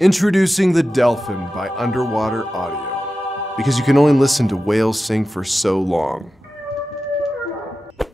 Introducing the Delphin by Underwater Audio. Because you can only listen to whales sing for so long.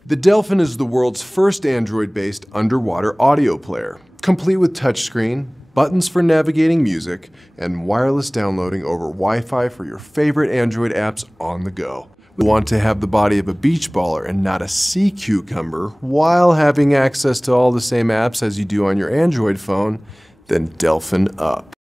The Delphin is the world's first Android-based underwater audio player, complete with touchscreen, buttons for navigating music, and wireless downloading over Wi-Fi for your favorite Android apps on the go. Want to have the body of a beach baller and not a sea cucumber while having access to all the same apps as you do on your Android phone? Then Delphin up.